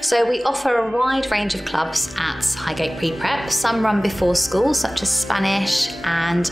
So we offer a wide range of clubs at Highgate Pre-Prep. Some run before school, such as Spanish and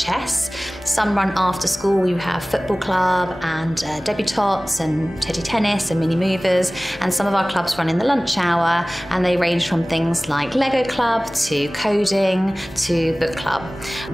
chess. Some run after school. We have football club and uh, Debutots and teddy tennis and mini movers. And some of our clubs run in the lunch hour and they range from things like Lego club to coding to book club.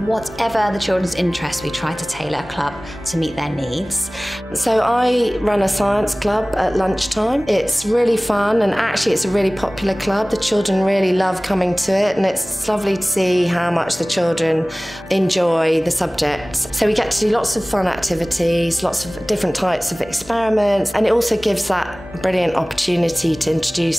Whatever the children's interest, we try to tailor a club to meet their needs. So I run a science club at lunchtime. It's really fun and actually it's a really popular club. The children really love coming to it and it's lovely to see how much the children enjoy the subjects. So we get to do lots of fun activities, lots of different types of experiments, and it also gives that brilliant opportunity to introduce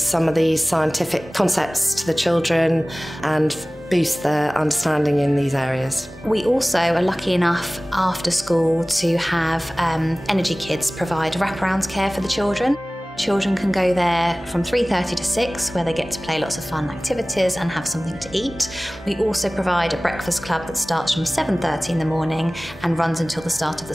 some of these scientific concepts to the children and boost their understanding in these areas. We also are lucky enough after school to have um, Energy Kids provide wraparound care for the children. Children can go there from 3.30 to 6 where they get to play lots of fun activities and have something to eat. We also provide a breakfast club that starts from 7.30 in the morning and runs until the start of the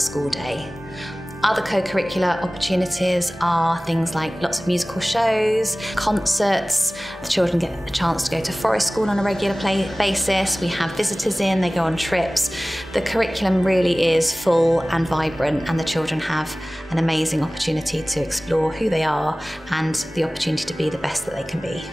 school day. Other co-curricular opportunities are things like lots of musical shows, concerts. The children get a chance to go to forest school on a regular basis. We have visitors in, they go on trips. The curriculum really is full and vibrant and the children have an amazing opportunity to explore who they are and the opportunity to be the best that they can be.